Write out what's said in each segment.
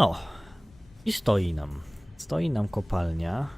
No. I stoi nam. Stoi nam kopalnia.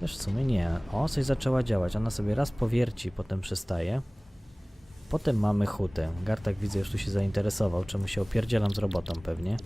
Też w sumie nie. O, coś zaczęła działać. Ona sobie raz powierci, potem przestaje. Potem mamy hutę. Gartak widzę już tu się zainteresował, czemu się opierdzielam z robotą pewnie.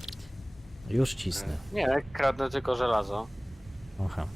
Już cisnę. Nie, kradnę tylko żelazo. Aha.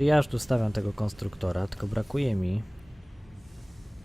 Ja już tu stawiam tego konstruktora, tylko brakuje mi...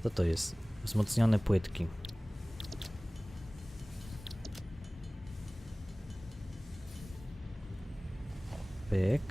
Co to jest? Wzmocnione płytki. Pyk.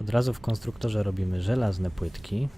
Od razu w konstruktorze robimy żelazne płytki.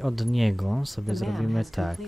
I od niego sobie zrobimy tak.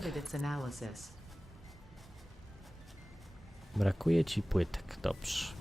Brakuje ci płytek, dobrze.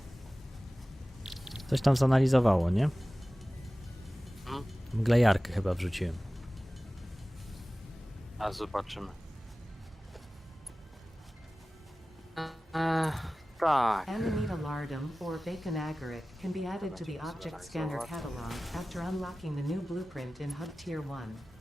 Coś tam zanalizowało, nie? Mhm. Mglejarkę chyba wrzuciłem. A zobaczymy. Eee, tak. Amanita lardum or bacon agaric can be added to the object scanner catalog after unlocking the new blueprint in HUD Tier 1.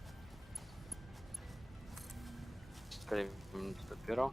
4 minuty dopiero.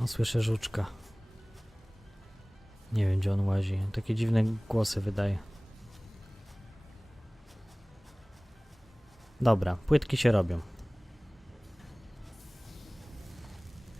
No słyszę żuczka. Nie wiem gdzie on łazi. Takie dziwne głosy wydaje. Dobra, płytki się robią.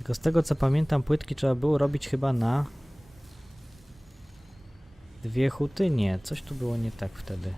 Tylko z tego co pamiętam, płytki trzeba było robić chyba na dwie huty? Nie, coś tu było nie tak wtedy.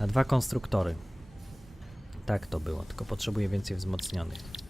Na dwa konstruktory. Tak to było, tylko potrzebuję więcej wzmocnionych.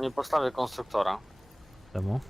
Nie postawię konstruktora. Czemu?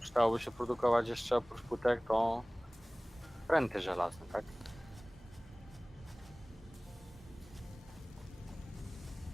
Przydałoby się produkować jeszcze oprócz płytek to pręty żelazne, tak?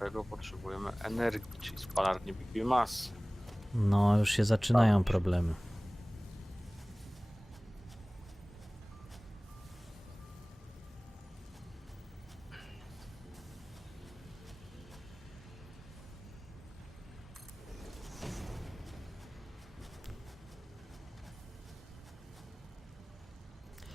Tego potrzebujemy energii, czyli spalarni Big Mass. No, już się zaczynają Tak. problemy.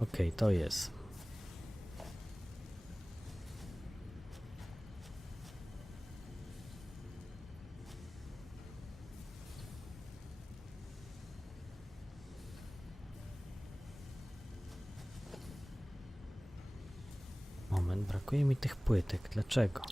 Okej, to jest. Moment, brakuje mi tych płytek. Dlaczego?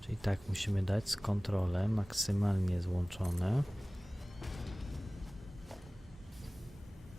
Czyli tak, musimy dać z kontrolę maksymalnie złączone.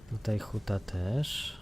Tutaj huta też.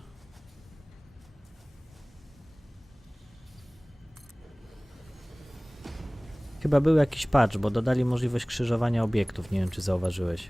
Chyba był jakiś patch, bo dodali możliwość krzyżowania obiektów. Nie wiem, czy zauważyłeś.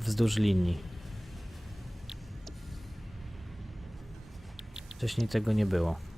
Wzdłuż linii. Wcześniej tego nie było.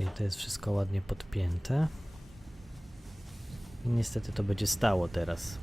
Okej, to jest wszystko ładnie podpięte. Niestety to będzie stało teraz.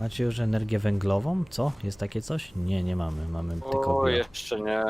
Macie już energię węglową? Co? Jest takie coś? Nie, nie mamy. Mamy tylko O, jeszcze nie.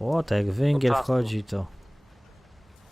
O, tak jak węgiel wchodzi, to...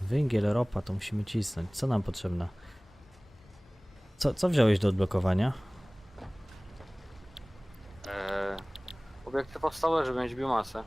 Węgiel, ropa, to musimy cisnąć. Co nam potrzebna? Co, co wziąłeś do odblokowania? E, obiekty podstawowe, żeby mieć biomasę.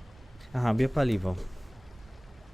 Aha, biopaliwo.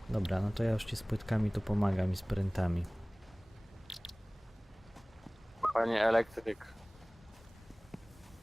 Dobra, no to ja już ci z płytkami tu pomagam i z prętami. Panie elektryk.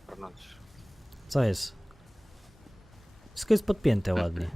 Wewnątrz. Co jest? Wszystko jest podpięte ładnie.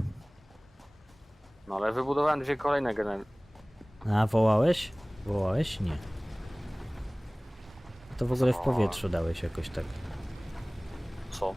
No ale wybudowałem dwie kolejne gener... A, wołałeś? Wołałeś? Nie. To w ogóle w powietrzu dałeś jakoś tak. Co?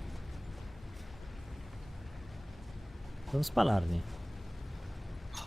Tą spalarnię.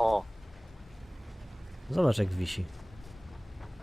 Co? Zobacz jak wisi.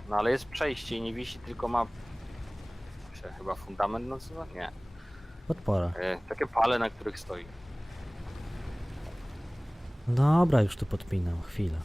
No ale jest przejście i nie wisi, tylko ma... Się chyba fundament nazywa? Nie. Podpora. E, takie pale, na których stoi. Dobra, już tu podpinam. Chwila.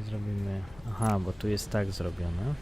I zrobimy... Aha, bo tu jest tak zrobione.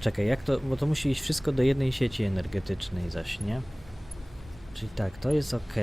Czekaj, jak to... Bo to musi iść wszystko do jednej sieci energetycznej zaś, nie? Czyli tak, to jest ok,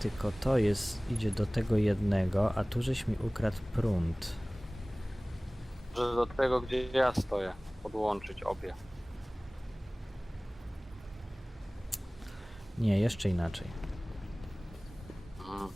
tylko to jest... idzie do tego jednego, a tu żeś mi ukradł prąd. Że do tego, gdzie ja stoję, podłączyć obie. Nie, jeszcze inaczej. Mm.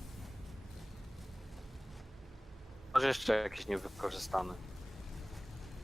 Może jeszcze jakiś niewykorzystany.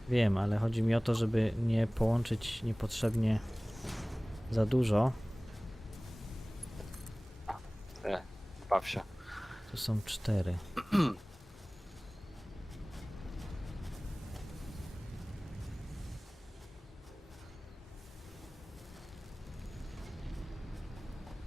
Wiem, ale chodzi mi o to, żeby nie połączyć niepotrzebnie za dużo. E, baw się. Tu są cztery.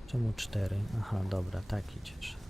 Czemu cztery? Aha, dobra, tak idziesz.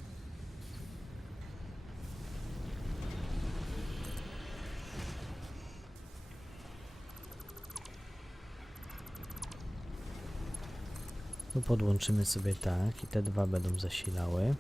Tu podłączymy sobie tak i te dwa będą zasilały.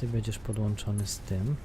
Ty będziesz podłączony z tym.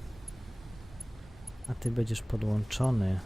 A ty będziesz podłączony.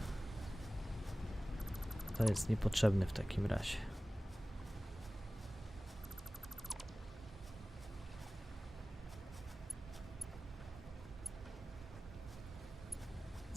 To jest niepotrzebny w takim razie.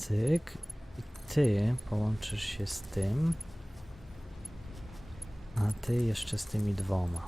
Cyk. I ty połączysz się z tym. A ty jeszcze z tymi dwoma.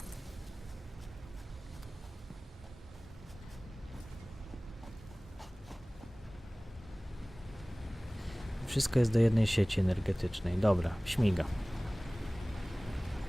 Wszystko jest do jednej sieci energetycznej. Dobra, śmiga.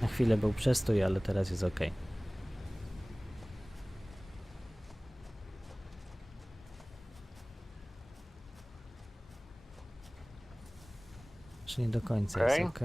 Na chwilę był przestój, ale teraz jest ok. Nie do końca Okej. jest ok?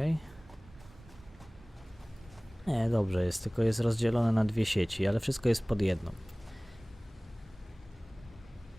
Nie, dobrze jest, tylko jest rozdzielone na dwie sieci, ale wszystko jest pod jedną.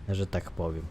Że tak powiem.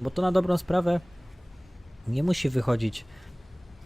Bo to na dobrą sprawę nie musi wychodzić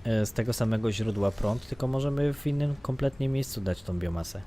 e, z tego samego źródła prąd, tylko możemy w innym kompletnie miejscu dać tą biomasę.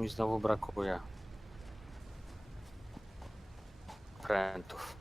Mi znowu brakuje? Prętów.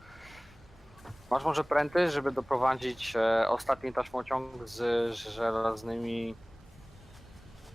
Masz może pręty, żeby doprowadzić e, ostatni taśmociąg z żelaznymi...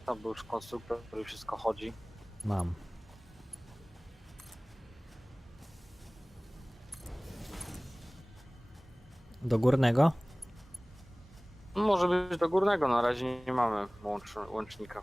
To był już konstruktor, który wszystko chodzi. Mam. Do górnego? Może być do górnego, na razie nie mamy łącz, łącznika.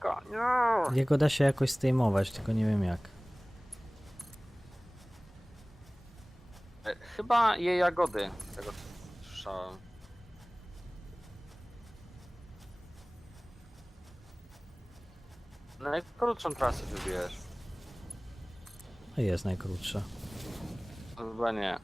Kurka, nie. No. Jego da się jakoś zdejmować, tylko nie wiem jak. E, chyba je jagody, z tego co słyszałem. Najkrótszą trasę wybierz. Jest najkrótsza. No chyba nie.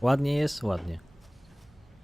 Ładnie jest? Ładnie.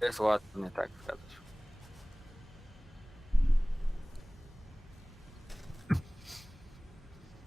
Jest ładnie, tak, zgadza.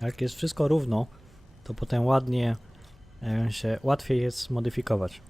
Jak jest wszystko równo, to potem ładnie e, się, łatwiej jest zmodyfikować.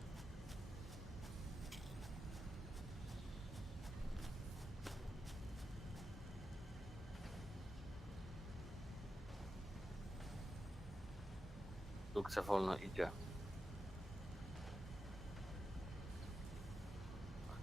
Produkcja wolno idzie.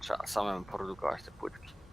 Trzeba samemu produkować te płytki.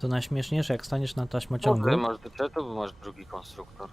To najśmieszniejsze, jak staniesz na Ciągu. taśmociągu, Masz do tu masz drugi konstruktor.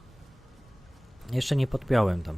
jeszcze nie podpiąłem tam,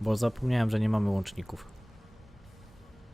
bo zapomniałem, że nie mamy łączników.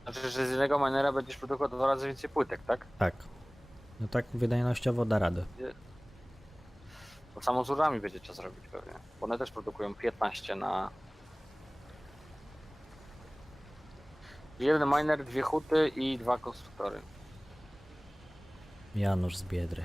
Znaczy, że z jednego minera będziesz produkował dwa razy więcej płytek, tak? Tak. No tak wydajnościowo da radę. To samo z rurami będzie trzeba zrobić pewnie. Bo one też produkują 15 na... Jeden miner, dwie huty i dwa konstruktory. Janusz z Biedry.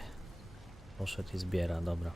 Poszedł i zbiera, dobra.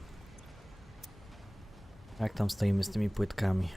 Jak tam stoimy z tymi płytkami?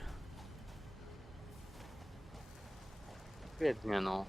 Biednie no.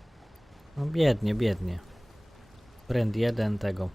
No biednie, biednie. Brand jeden tego.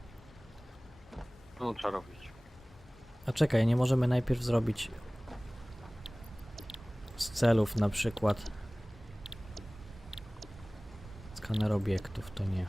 No trzeba robić. A czekaj, nie możemy najpierw zrobić z celów na przykład skaner obiektów, to nie.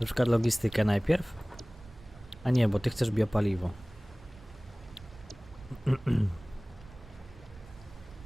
Na przykład logistykę najpierw? A nie, bo ty chcesz biopaliwo.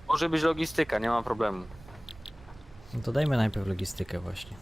Może być logistyka, nie ma problemu. No to dajmy najpierw logistykę właśnie.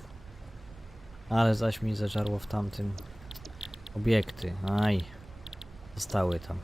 Ale zaś mi zażarło w tamtym obiekty. Aj. Zostały tam.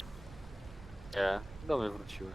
Nie, do mnie wróciły.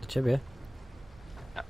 Do ciebie? Nie.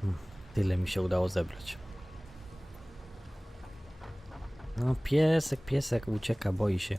Hmm, Tyle mi się udało zebrać. No piesek, piesek ucieka, boi się.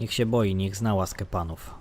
Niech się boi, niech zna łaskę panów.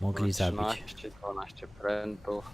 Mogli zabić. 13, 12 prętów.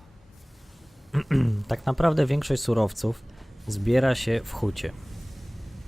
Tak naprawdę większość surowców zbiera się w hucie.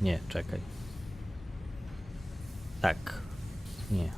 Nie, czekaj. Tak. Nie.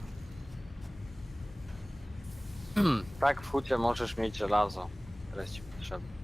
tak, w hucie możesz mieć żelazo. Teraz ci potrzebne.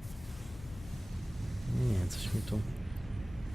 Nie, coś mi tu.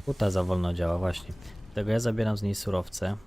Huta za wolno działa, właśnie. Tego ja zabieram z niej surowce.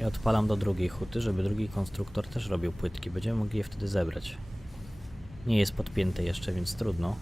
I odpalam do drugiej huty, żeby drugi konstruktor też robił płytki. Będziemy mogli je wtedy zebrać. Nie jest podpięty jeszcze, więc trudno.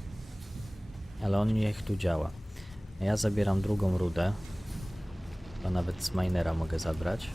Ale on niech tu działa. Ja zabieram drugą rudę. To nawet z minera mogę zabrać.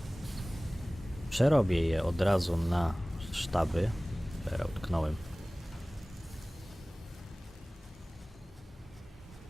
Przerobię je od razu na sztaby. Teraz utknąłem.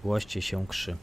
Głoście się krzy.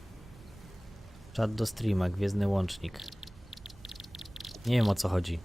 Czat do streama, gwiezdny łącznik. Nie wiem o co chodzi.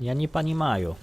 Ja nie pani Maju.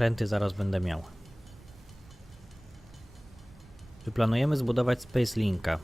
Pręty zaraz będę miał. Czy planujemy zbudować Space Linka?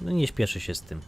No nie śpieszy się z tym.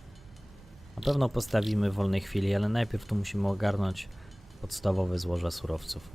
Na pewno postawimy w wolnej chwili, ale najpierw tu musimy ogarnąć podstawowe złoża surowców.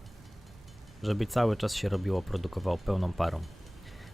Żeby cały czas się robiło, produkowało pełną parą.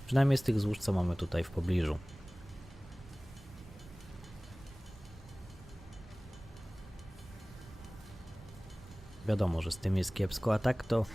Przynajmniej z tych złóż, co mamy tutaj w pobliżu. Wiadomo, że z tym jest kiepsko, a tak to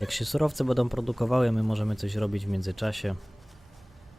jak się surowce będą produkowały, my możemy coś robić w międzyczasie,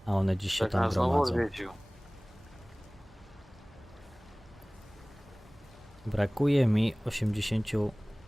a one dziś się Tak tam nas znowu gromadzą. odwiedził. Brakuje mi 80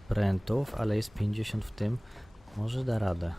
prętów, ale jest 50 w tym. Może da radę.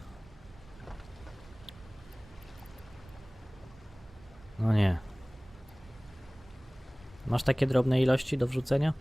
No nie. Masz takie drobne ilości do wrzucenia?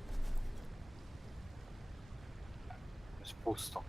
pusto.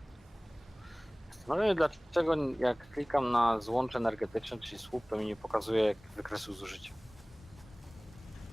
Zastanawiam się, dlaczego jak klikam na złącze energetyczne, czyli słup, to mi nie pokazuje wykresu zużycia.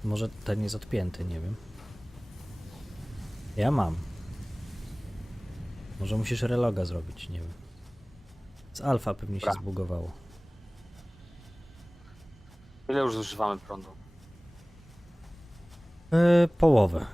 Może ten jest odpięty, nie wiem. Ja mam. Może musisz reloga zrobić, nie wiem. Z alfa pewnie się Dobra. zbugowało. Ile już zużywamy prądu? Yy, połowę.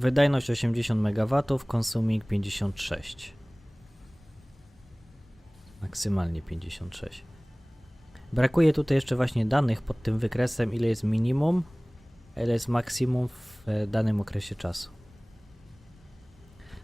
Wydajność 80 MW, konsuming 56. Maksymalnie 56. Brakuje tutaj jeszcze właśnie danych pod tym wykresem, ile jest minimum, ile jest maksimum w e, danym okresie czasu.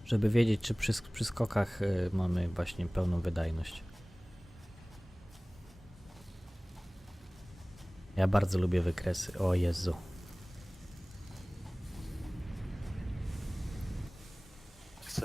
Żeby wiedzieć, czy przy, przy skokach e, mamy właśnie pełną wydajność. Ja bardzo lubię wykresy. O Jezu.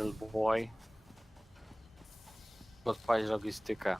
Excel Boy. Odpalić logistykę.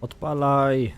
Odpalaj!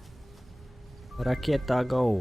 Rakieta, go!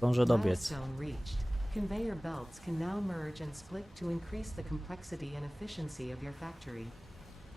Dążę dobiec. Milestone reached. Conveyor belts can now merge and split to increase the complexity and efficiency of your factory.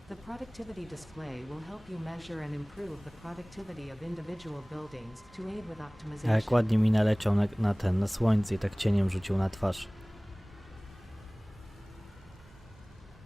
The productivity display will help you measure and improve the productivity of individual buildings to aid with A jak optimization. ładnie mi naleciał na, na ten, na słońce i tak cieniem rzucił na twarz.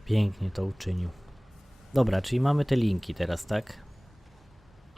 Pięknie to uczynił. Dobra, czyli mamy te linki teraz, tak?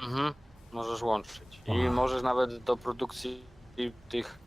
Mhm. Możesz łączyć. I Aha. możesz nawet do produkcji tych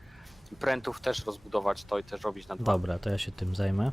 prętów też rozbudować to i też robić na dwa. Dobra, to ja się tym zajmę.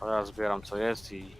A ja zbieram co jest i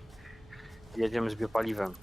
jedziemy z biopaliwem.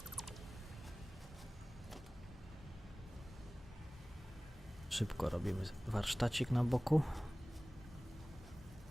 Szybko robimy warsztacik na boku.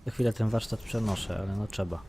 Za chwilę ten warsztat przenoszę, ale no trzeba.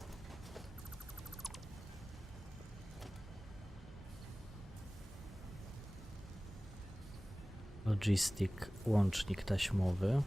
Logistic, łącznik taśmowy.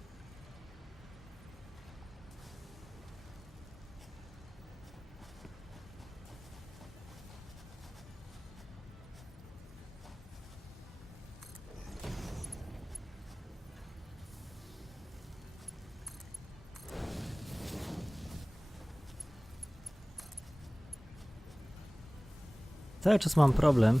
Cały czas mam problem,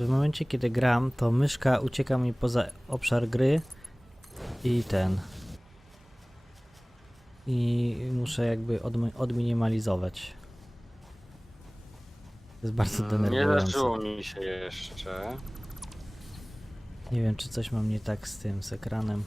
że w momencie kiedy gram, to myszka ucieka mi poza obszar gry i ten. I muszę jakby odmi- odminimalizować. To jest bardzo Mm, Nie denerwujące. zdarzyło mi się jeszcze. Nie wiem, czy coś mam nie tak z tym, z ekranem.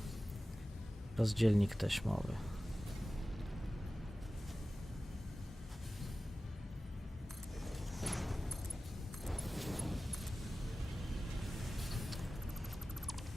Rozdzielnik taśmowy.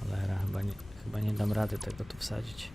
Cholera, chyba nie, chyba nie dam rady tego tu wsadzić.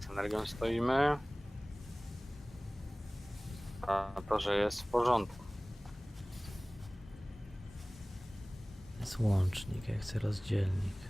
Z energią stoimy. A to, że jest w porządku. Jest łącznik, ja chcę rozdzielnik.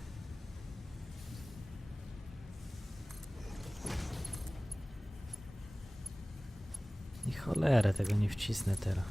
I cholerę tego nie wcisnę teraz.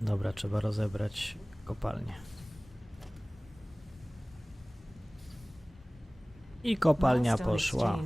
Dobra, trzeba rozebrać kopalnię. I kopalnia poszła.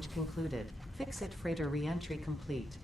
Fixit freighter reentry complete.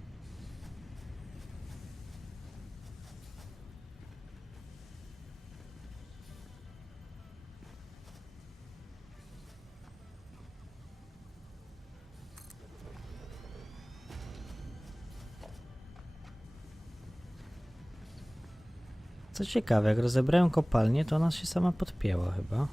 Co ciekawe, jak rozebrałem kopalnię, to ona się sama podpięła chyba.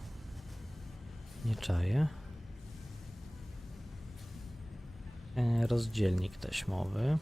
Nie czaję. E, rozdzielnik taśmowy.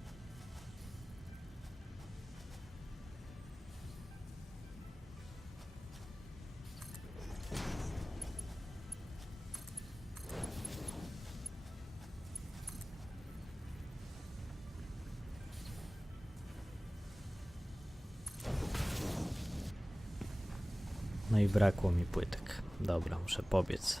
I brakło mi płytek. Dobra, muszę pobiec.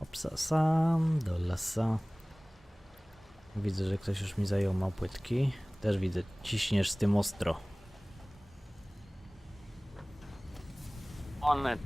Obsasam do lasa. Widzę, że ktoś już mi zajął ma płytki. Też widzę, ciśniesz z tym ostro. One.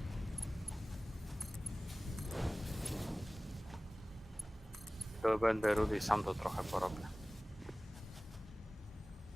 To będę rudy sam to trochę porobię.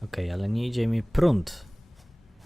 Okej, ale nie idzie mi prąd.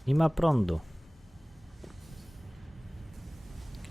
Nie ma prądu.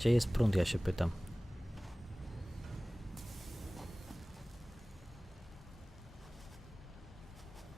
Gdzie jest prąd, ja się pytam.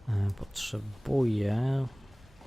E, Potrzebuję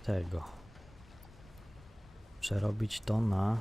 tego. Przerobić to na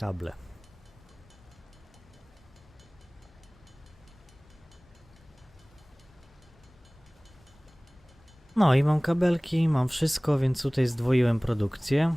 kable. No i mam kabelki, mam wszystko, więc tutaj zdwoiłem produkcję,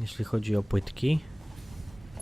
jeśli chodzi o płytki.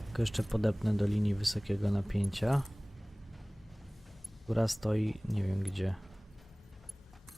Tylko jeszcze podepnę do linii wysokiego napięcia, która stoi, nie wiem gdzie.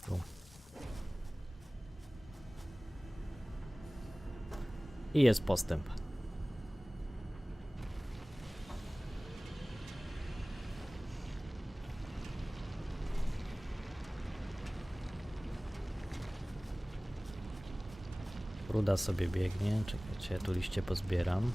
Tu. I jest postęp. Ruda sobie biegnie. Czekajcie, ja tu liście pozbieram.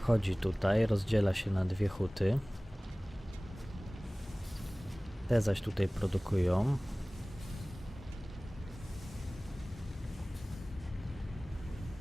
Chodzi tutaj, rozdziela się na dwie huty. Te zaś tutaj produkują.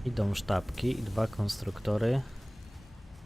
Idą sztabki i dwa konstruktory.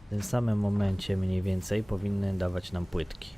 W tym samym momencie mniej więcej powinny dawać nam płytki.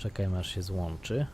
Poczekajmy aż się złączy.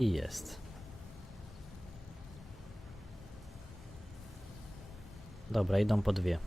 I jest. Dobra, idą po dwie.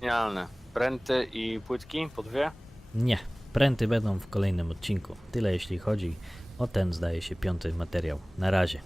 Genialne. Pręty i płytki po dwie. Nie, pręty będą w kolejnym odcinku. Tyle jeśli chodzi o ten, zdaje się, piąty materiał. Na razie.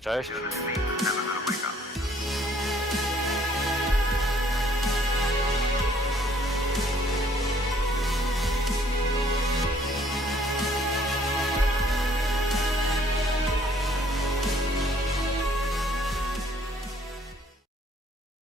Cześć.